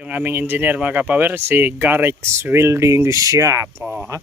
Yung aming engineer mga kapower, si Garex Welding Shop. Oh, ha?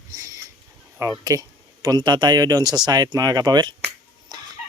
Okay. Punta tayo doon sa site mga kapower.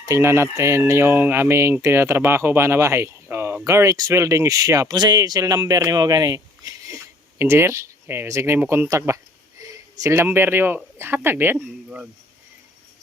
Tingnan natin yung aming tinatrabaho ba na bahay. Oh, Garex Welding Shop. Kung si sil number ni mo gani. Engineer? Okay, sige mo contact ba? Sil number yo hatag din.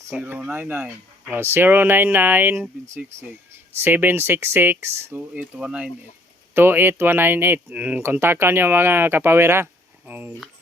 099 Oh, 099 766 766 28198 28198. Mm, kontakan niyo mga kapawera.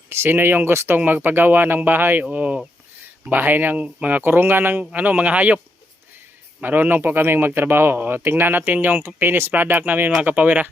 Sino yung gustong magpagawa ng bahay o bahay ng mga kurungan ng ano mga hayop. Marunong po kaming magtrabaho. O, tingnan natin yung finished product namin mga kapawera.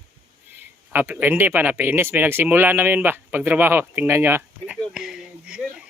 Ah, hindi pa na finish, may nagsimula namin ba pagtrabaho. Tingnan niyo. ah.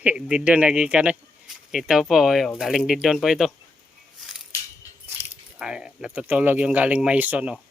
Didon nagika na. Ito po, oh, galing didon po ito. Ay, natutulog yung galing Maison oh.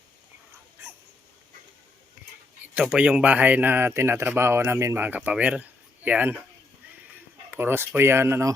Ito po yung bahay na tinatrabaho namin mga kapawer. Yan. Puros po yan ano.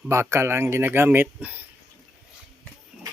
Bakal ang ginagamit.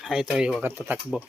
Ay, ito yung wakan tatakbo.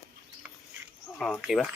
Oh, diba?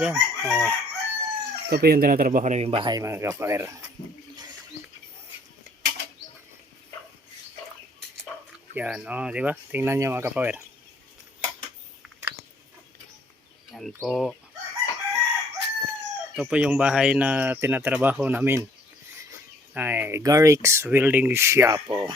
Yan. Oh. Ito po yung tinatrabaho namin bahay mga kapawer. Yan, oh, di ba? Tingnan niyo mga kapawer. Yan po. Ito po yung bahay na tinatrabaho namin. Ay, Garrix Welding Shop. Oh.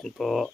Yan po.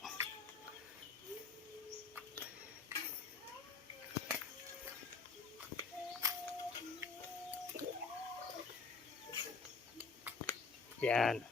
Yan.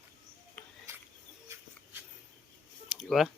Diba?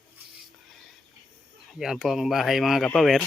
Yan po ang bahay mga kapawer.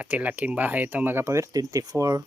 Laki-laking bahay ito mga kapawer. 24,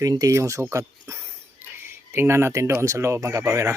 20 yung sukat. Tingnan natin doon sa loob mga kapawer ha.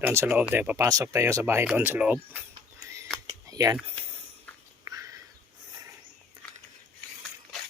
Doon sa loob tayo. Papasok tayo sa bahay doon sa loob. Yan.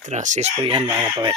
Trusses po yan mga kapawer.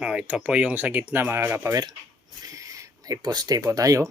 Oh, ito po yung sa gitna mga kapawer. May poste po tayo.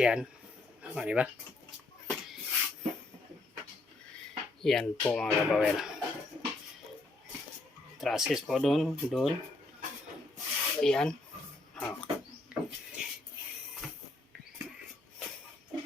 Yan. O, di ba? Yan po mga kapawer. Trusses po doon. Doon. Ayan. Oh.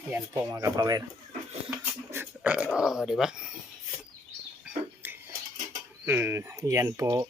Yan po mga kapawer. Oh, di ba? Hmm, yan po.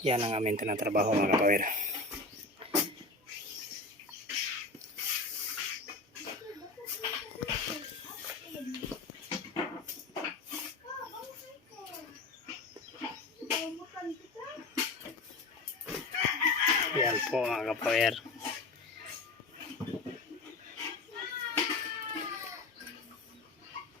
Yan ang aming tinatrabaho mga kapawer. Yan po mga kapawer.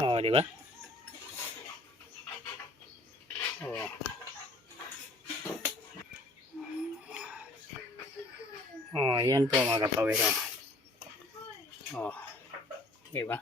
Oh, di ba? Oh. Oh, yan po mga kapawid. Oh. Oh. Di ba?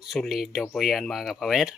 Solid daw po yan mga kapawid.